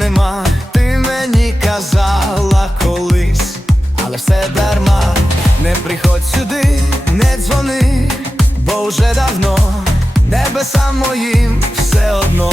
нема, ти мені казала колись, але все дарма, не приходь сюди, не дзвони, бо вже давно небеса моїм все одно.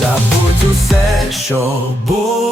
Забудь усе, що було.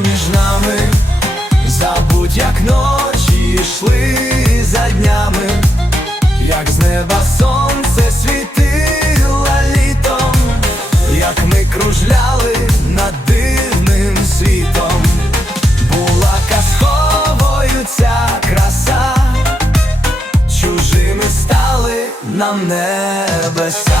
Нам небеса.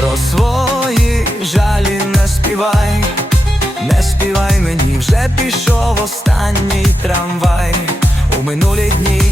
Про свої жалі не співай, не співай мені, вже пішов останній трамвай у минулі дні.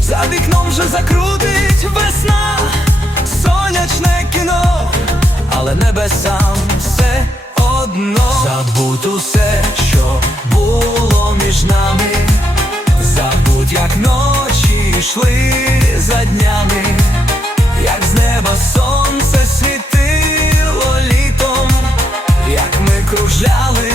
За вікном вже закрутить весна,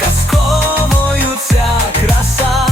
казковою ця краса,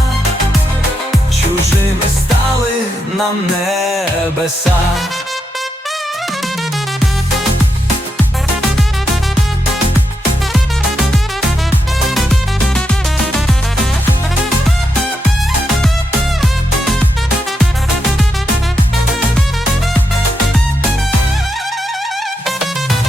чужими стали нам небеса.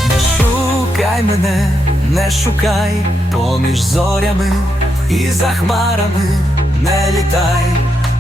Не шукай мене, не шукай поміж зорями і за хмарами не літай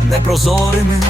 непрозорими.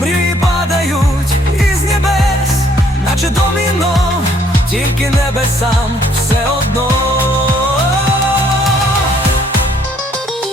Мрії падають із небес, наче доміно, тільки небесам все одно.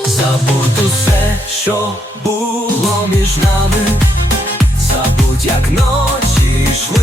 Забудь усе, що було між нами. Забудь, як ночі йшли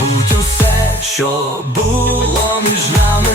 Забудь усе, що було між нами.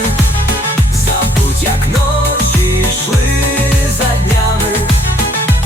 Забудь, як ночі йшли за днями,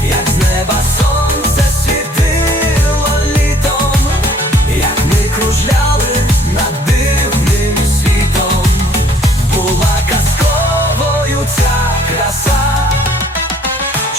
як з неба сонце світило літом, як ми кружляли над дивним світом, була казковою ця краса,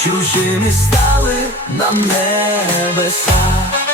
чужими стали нам небеса.